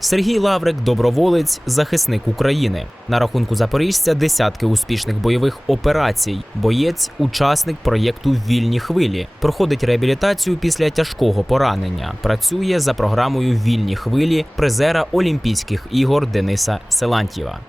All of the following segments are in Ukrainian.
Сергій Лаврик доброволець, захисник України. На рахунку запоріжця десятки успішних бойових операцій. Боєць, учасник проєкту Вільні хвилі. Проходить реабілітацію після тяжкого поранення. Працює за програмою Вільні хвилі призера Олімпійських ігор Дениса Селантьєва.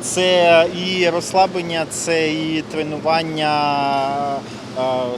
Це і розслаблення, це і тренування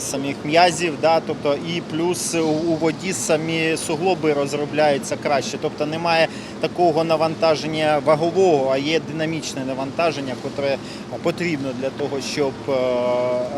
самих м'язів, да, тобто і плюс у, воді самі суглоби розробляються краще. Тобто немає такого навантаження вагового, а є динамічне навантаження, яке потрібно для того, щоб е,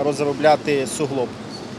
розробляти суглоб.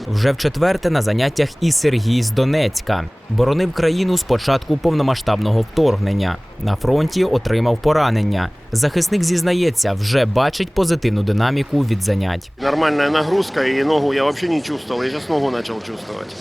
Вже в четверте на заняттях і Сергій з Донецька. Боронив країну з початку повномасштабного вторгнення. На фронті отримав поранення. Захисник зізнається, вже бачить позитивну динаміку від занять. Нормальная нагрузка, и ногу я вообще не чувствовал. Я сейчас ногу начал чувствовать.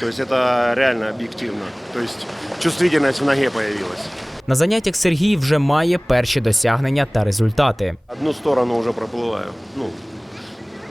То есть это реально объективно. То есть чувствительность в ноге появилась. На заняттях Сергій вже має перші досягнення та результати. Одну сторону уже проплываю. Ну,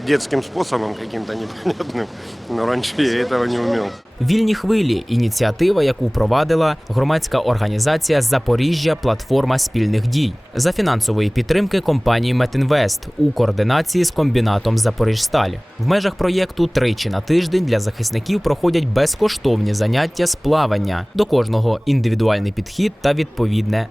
детским способом каким-то непонятным. Но раньше я этого не умел. Вільні хвилі ініціатива, яку впровадила громадська організація Запоріжжя Платформа спільних дій за фінансової підтримки компанії Метінвест у координації з комбінатом Запоріжсталь. В межах проєкту тричі на тиждень для захисників проходять безкоштовні заняття з плавання. До кожного індивідуальний підхід та відповідне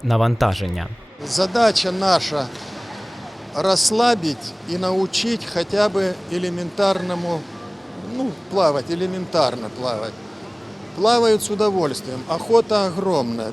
навантаження. Задача наша расслабить и научить хотя бы элементарному, ну, плавать, элементарно плавать. Плавают с удовольствием, охота огромная.